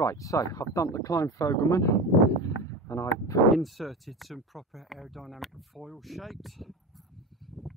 Right, so I've done the Kline Fogleman and I've inserted some proper aerodynamic foil shaped.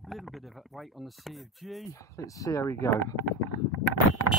A little bit of weight on the C of G. Let's see how we go.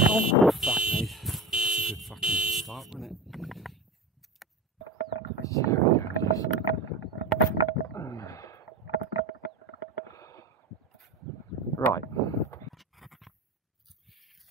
Oh, fuck me. That's a good fucking start, wasn't it? Let's see how we go. Right.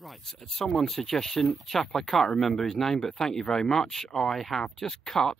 Right, at someone's suggestion, chap, I can't remember his name, but thank you very much. I have just cut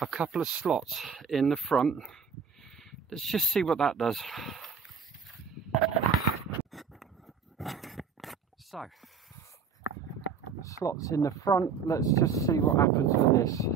a couple of slots in the front. Let's just see what that does. So, slots in the front. Let's just see what happens with this.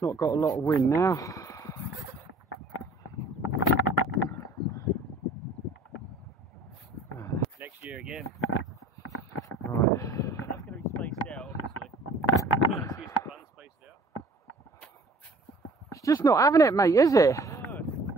Not got a lot of wind now. Next year again. Right. And that's going to be spaced out, obviously. No excuse for fun, spaced out. It's just not having it, mate, is it? No.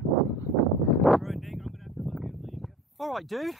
Right, Nick, I'm going to have to look at these. All right, dude.